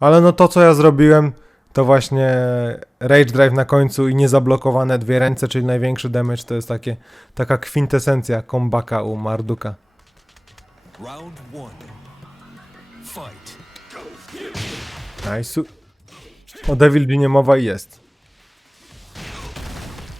Ale no to, co ja zrobiłem, to właśnie Rage Drive na końcu i niezablokowane dwie ręce, czyli największy damage, to jest takie, taka kwintesencja kombaka u Marduka. Round one. Fight. Nice. O Devil Ginie mowa i jest.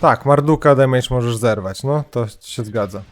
Tak, Marduka damage możesz zerwać, no to się zgadza.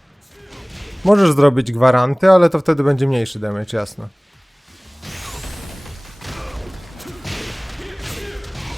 Możesz zrobić gwaranty, ale to wtedy będzie mniejszy damage, jasne.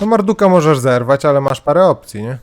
No Marduka możesz zerwać, ale masz parę opcji, nie?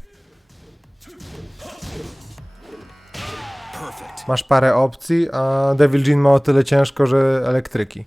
Masz parę opcji, a Devil Jin ma o tyle ciężko, że elektryki.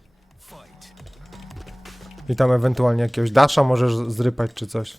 I tam ewentualnie jakiegoś dasha możesz zrypać czy coś.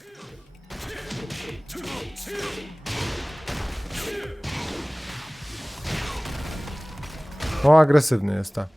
No, agresywny jest ta.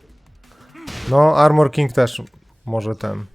No, Armor King też może ten.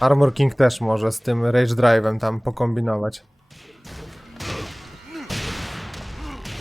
Armor King też może z tym Rage Drive'em tam pokombinować.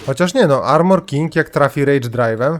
Chociaż nie no, Armor King jak trafi Rage Drive'em,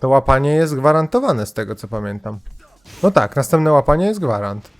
to łapanie jest gwarantowane z tego co pamiętam. No tak, następne łapanie jest gwarant.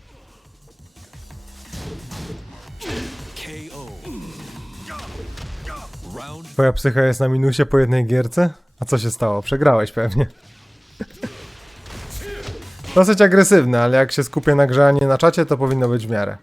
Twoja psycha jest na minusie po jednej gierce? A co się stało? Przegrałeś pewnie. Dosyć agresywne, ale jak się skupię na grze, a nie na czacie, to powinno być w miarę.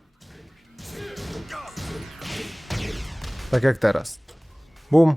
Tak jak teraz. Bum.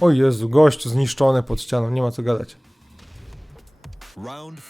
O Jezu, gościu zniszczony pod ścianą, nie ma co gadać. round.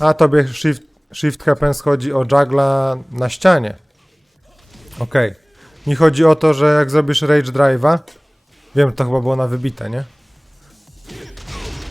A tobie shift, shift happens chodzi o juggla na ścianie. Okej. Mi chodzi o to, że jak zrobisz rage drive'a, wiem, to chyba było na wybite, nie?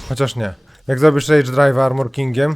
Chociaż nie. Jak zrobisz rage drive'a Armor Kingiem,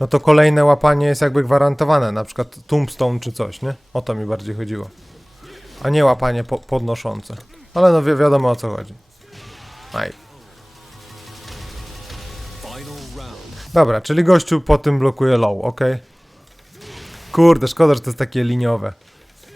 no to kolejne łapanie jest jakby gwarantowane, na przykład Tombstone czy coś, nie? O to mi bardziej chodziło. A nie łapanie po podnoszące. Ale no wi wiadomo o co chodzi. Aj. Dobra, czyli gościu po tym blokuje low, ok? Kurde, szkoda, że to jest takie liniowe.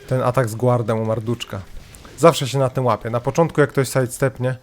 Ten atak z guardem u Marduczka. Zawsze się na tym łapie. Na początku jak ktoś sidestepnie,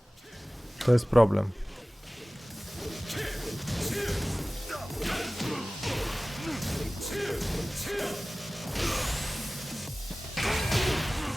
to jest problem.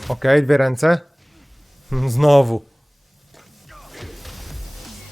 Ok, dwie ręce. Znowu.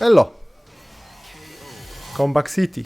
Elo. Comeback City.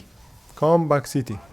Comeback City.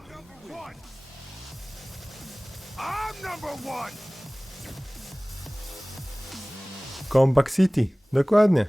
Comeback City. Dokładnie.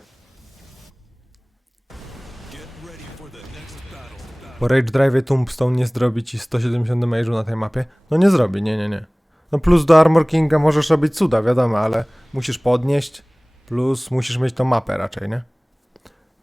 Po Rage Drive Tombstone nie zrobi ci 170 damage'u na tej mapie? No nie zrobi, nie, nie, nie. No plus do Armor Kinga możesz robić cuda, wiadomo, ale musisz podnieść, plus musisz mieć tą mapę raczej, nie?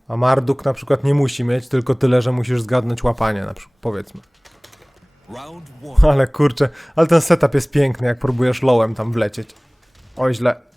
A Marduk na przykład nie musi mieć, tylko tyle, że musisz zgadnąć łapanie, na przykład, powiedzmy. Ale kurczę, ale ten setup jest piękny, jak próbujesz lowem tam wlecieć. Oj, źle.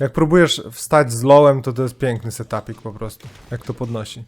Jak próbujesz wstać z lowem, to to jest piękny setupik po prostu. Jak to podnosi.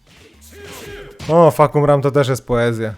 O, Fakum Ram to też jest poezja.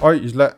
Oj, źle.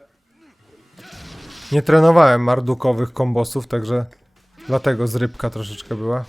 Nie trenowałem mardukowych kombosów, także dlatego zrybka troszeczkę była.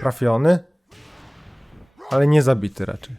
Trafiony, ale nie zabity raczej.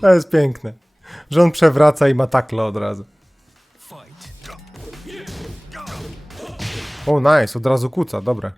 To jest piękne, że on przewraca i ma takle od razu. O, nice, od razu kuca, dobre.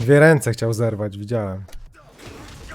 Dwie ręce chciał zerwać, widziałem.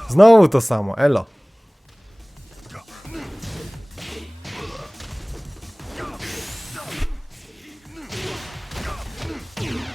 Znowu to samo, elo.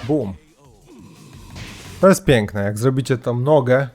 Boom. To jest piękne, jak zrobicie tą nogę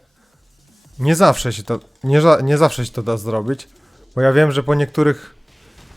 Nie zawsze się to, nie, nie zawsze się to da zrobić, bo ja wiem, że po niektórych,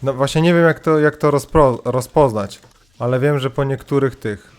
no właśnie nie wiem jak to, jak to rozpro, rozpoznać, ale wiem, że po niektórych tych,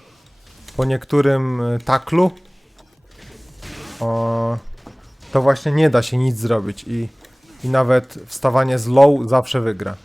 po niektórym y, taklu, to właśnie nie da się nic zrobić i, i nawet wstawanie z low zawsze wygra.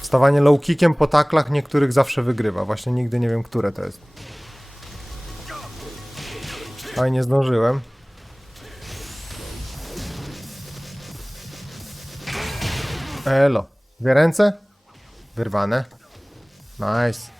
Wstawanie low kickiem po taklach niektórych zawsze wygrywa, właśnie nigdy nie wiem, które to jest. Aj, nie zdążyłem. Elo. Dwie ręce? Wyrwane. Nice.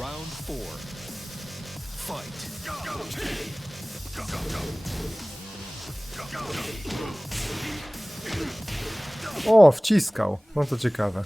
Round. Fight. O, wciskał. No to ciekawe.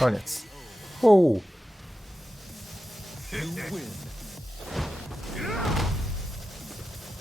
Koniec. Uuu.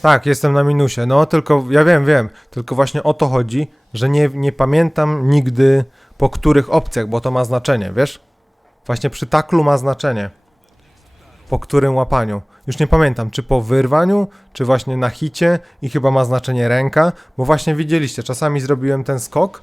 Tak, jestem na minusie. No, tylko ja wiem, wiem. Tylko właśnie o to chodzi, że nie, nie pamiętam nigdy po których opcjach, bo to ma znaczenie, wiesz? Właśnie przy taklu ma znaczenie. Po którym łapaniu. Już nie pamiętam, czy po wyrwaniu, czy właśnie na hicie i chyba ma znaczenie ręka, bo właśnie widzieliście, czasami zrobiłem ten skok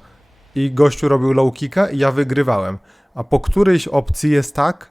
i gościu robił low kicka i ja wygrywałem. A po którejś opcji jest tak,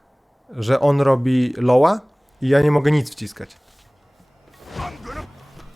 że on robi lowa i ja nie mogę nic wciskać.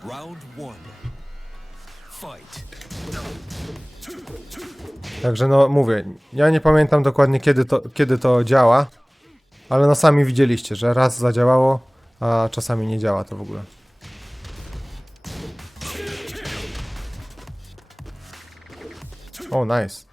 Round one. Także no mówię, ja nie pamiętam dokładnie kiedy to, kiedy to działa, ale no sami widzieliście, że raz zadziałało, a czasami nie działa to w ogóle. O, nice.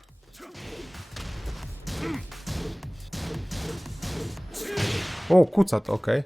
O, kuca to, okej.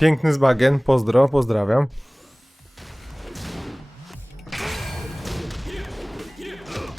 Piękny zbagien, pozdro, pozdrawiam.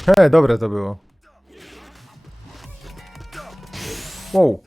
He, dobre to było. Wow.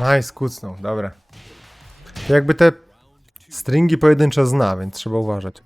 Nice, kucnął, dobra. Jakby te stringi pojedyncze zna, więc trzeba uważać.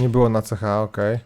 Nie było na CH, okej.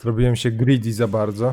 Zrobiłem się greedy za bardzo.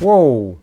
Wow.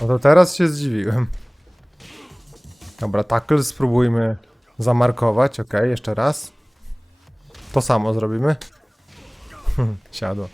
No to teraz się zdziwiłem. Dobra, tackle spróbujmy zamarkować. Ok, jeszcze raz. To samo zrobimy. Hmm, Siadło.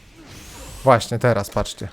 Właśnie, teraz patrzcie.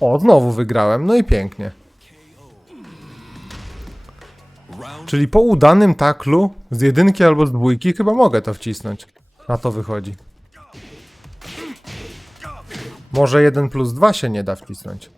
O, znowu wygrałem. No i pięknie. Czyli po udanym taklu z jedynki albo z dwójki chyba mogę to wcisnąć. Na to wychodzi. Może 1 plus 2 się nie da wcisnąć.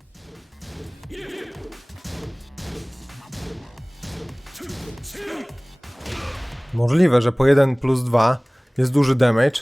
Możliwe, że po 1 plus 2 jest duży damage,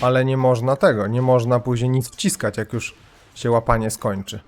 ale nie można tego, nie można później nic wciskać, jak już się łapanie skończy.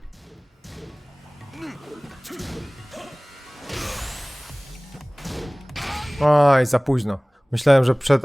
Oj, za późno. Myślałem, że przed.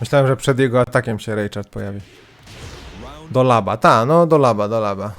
Myślałem, że przed jego atakiem się Raychard pojawi. Do laba, ta, no do laba, do laba.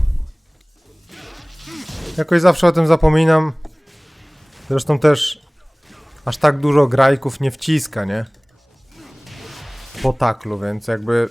Jakoś zawsze o tym zapominam. Zresztą też aż tak dużo grajków nie wciska, nie? Po taklu, więc jakby.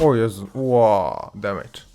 O Jezu, wow, damage.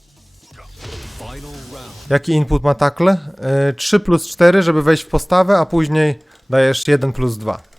Jaki input ma tackle? Yy, 3 plus 4, żeby wejść w postawę, a później dajesz 1 plus 2.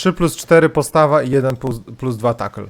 3 plus 4 postawa i 1 plus, plus 2 tackle.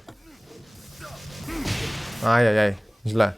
Ajajaj, źle.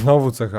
Znowu CH.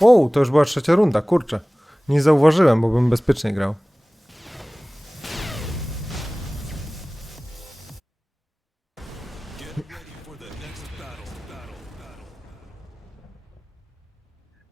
O, to już była trzecia runda, kurczę. Nie zauważyłem, bo bym bezpiecznie grał.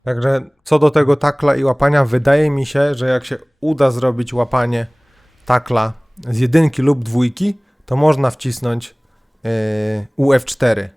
Także co do tego takla i łapania, wydaje mi się, że jak się uda zrobić łapanie takla z jedynki lub dwójki, to można wcisnąć yy, UF4.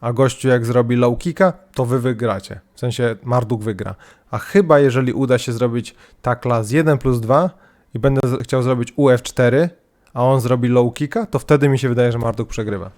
A gościu jak zrobi low kicka, to wy wygracie. W sensie Marduk wygra. A chyba jeżeli uda się zrobić takla z 1 plus 2 i będę chciał zrobić UF4, a on zrobi low kicka, to wtedy mi się wydaje, że Marduk przegrywa.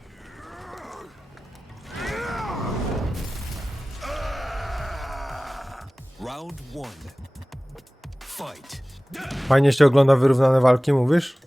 Fajnie się ogląda wyrównane walki, mówisz?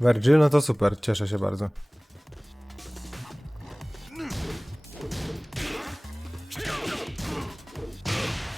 Virgil, no to super, cieszę się bardzo.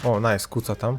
O, nice, kuca tam.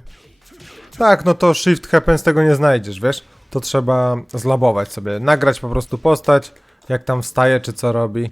Tak, no to shift happen z tego nie znajdziesz, wiesz? To trzeba zlabować sobie, nagrać po prostu postać, jak tam wstaje, czy co robi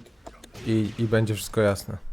i, i będzie wszystko jasne.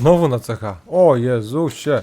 Znowu na cecha. O Jezusie.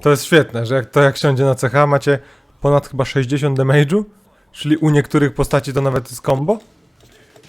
To jest świetne, że jak to jak siądzie na CH macie ponad chyba 60 damage'u, czyli u niektórych postaci to nawet jest combo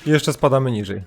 i jeszcze spadamy niżej.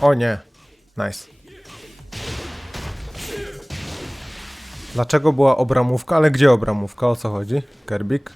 O nie. Nice. Dlaczego była obramówka? Ale gdzie obramówka? O co chodzi? Kerbik?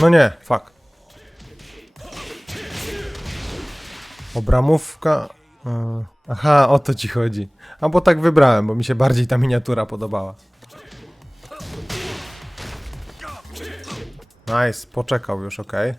No nie, fuck. Obramówka. Aha, o to ci chodzi. A bo tak wybrałem, bo mi się bardziej ta miniatura podobała. Nice, poczekał już, okej.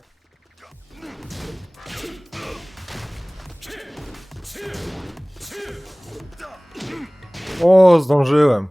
O, zdążyłem.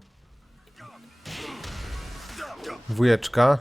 Dwójeczka.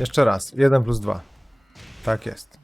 Jeszcze raz, 1 plus 2. Tak jest.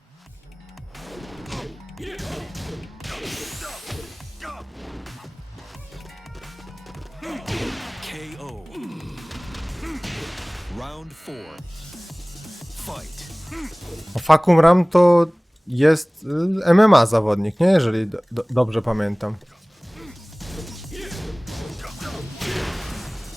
O, Fakum Ram to jest y, MMA zawodnik, nie? Jeżeli do, do, dobrze pamiętam.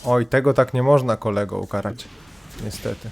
Oj, tego tak nie można kolego ukarać. Niestety.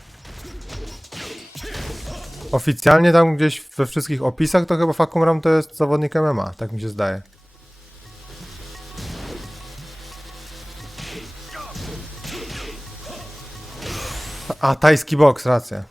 Oficjalnie tam gdzieś we wszystkich opisach to chyba Fakum Ram to jest zawodnik MMA, tak mi się zdaje. A, tajski boks, racja.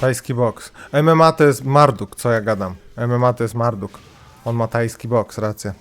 Tajski boks. MMA to jest Marduk, co ja gadam. MMA to jest Marduk. On ma tajski boks, rację.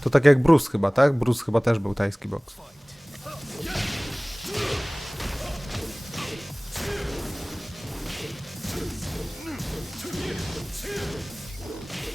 To tak jak Bruce chyba, tak? Bruce chyba też był tajski boks.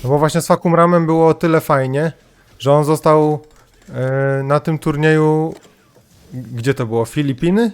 No bo właśnie z Fakum Ramem było o tyle fajnie, że on został e, na tym turnieju... Gdzie to było? Filipiny?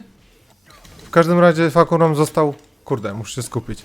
Każdym razie Fakuram został. Kurde, muszę się skupić.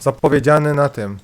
Zapowiedziany na tym.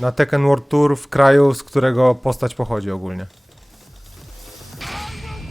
Na Tekken World Tour w kraju, z którego postać pochodzi ogólnie.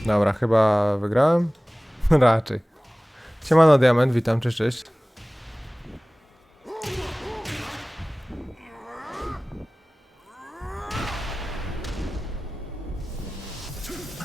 Dobra, chyba wygrałem? Raczej. Siemano Diament, witam, cześć, cześć.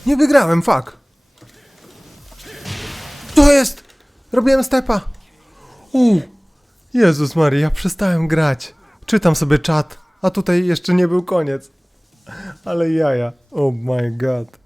Nie wygrałem, fuck! Robiłem stepa! Uuu! Jezus Maria, ja przestałem grać. Czytam sobie czat, a tutaj jeszcze nie był koniec. Ale jaja. Oh my god.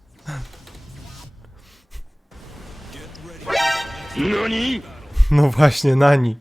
No właśnie, Nani.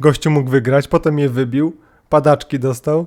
Gościu mógł wygrać, potem je wybił, padaczki dostał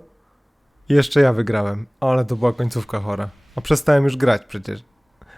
i jeszcze ja wygrałem. Ale to była końcówka chora. A przestałem już grać przecież.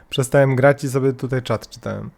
Przestałem grać i sobie tutaj czat czytałem.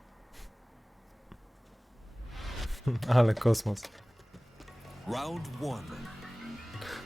Ale kosmos.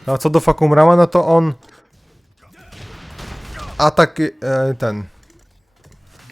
No a co do Fakumrama, no to on... Atak e, ten...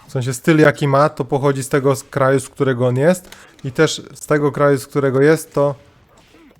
W sensie styl jaki ma, to pochodzi z tego z kraju, z którego on jest. I też z tego kraju, z którego jest, to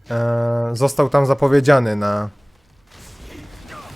e, został tam zapowiedziany na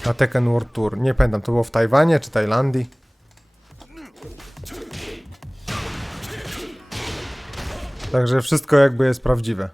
na Tekken World Tour. Nie pamiętam, to było w Tajwanie czy Tajlandii. Także wszystko jakby jest prawdziwe.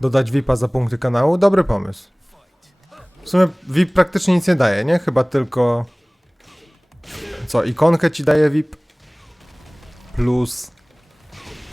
Dodać VIPa za punkty kanału. Dobry pomysł. W sumie VIP praktycznie nic nie daje, nie? Chyba tylko... Co, ikonkę ci daje VIP? Plus...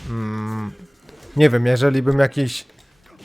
Mm, nie wiem, jeżeli bym jakiś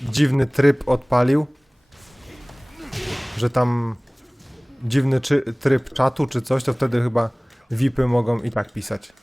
dziwny tryb odpalił, że tam dziwny tryb czatu czy coś, to wtedy chyba VIPy mogą i tak pisać.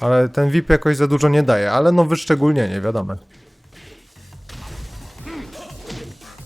Ale ten VIP jakoś za dużo nie daje, ale no wyszczególnienie, wiadomo.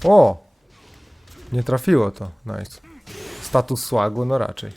O! Nie trafiło to, nice. Status słagu, no raczej.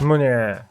No nie.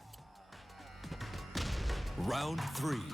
Round three.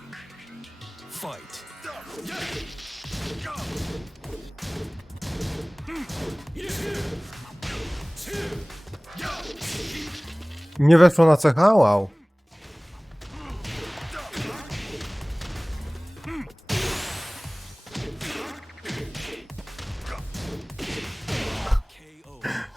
Fight. Nie weszło na cecha? Wow.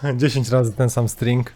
10 razy ten sam string.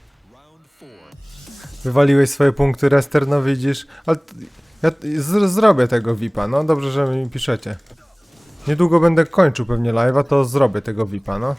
Wywaliłeś swoje punkty, Rester, no widzisz. Ale ja z- zrobię tego VIPa, no dobrze, że mi piszecie. Niedługo będę kończył pewnie live'a, to zrobię tego VIPa, no.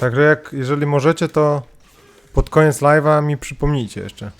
Także jak, jeżeli możecie, to pod koniec live'a mi przypomnijcie jeszcze.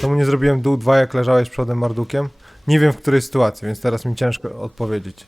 Czemu nie zrobiłem dół 2 jak leżałeś przodem Mardukiem? Nie wiem w której sytuacji, więc teraz mi ciężko odpowiedzieć.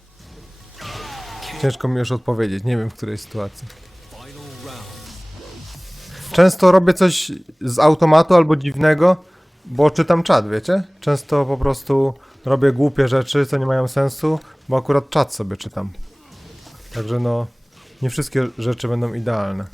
Ciężko mi już odpowiedzieć, nie wiem w której sytuacji. Często robię coś z automatu albo dziwnego, bo czytam czat, wiecie? Często po prostu robię głupie rzeczy, co nie mają sensu, bo akurat czat sobie czytam. Także no, nie wszystkie rzeczy będą idealne.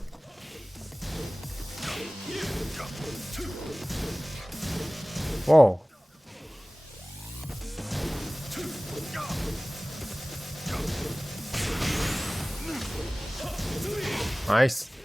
Wow. Nice.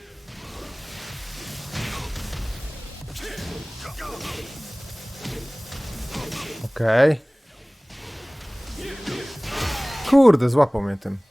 Okej. Kurde, złapał mnie tym.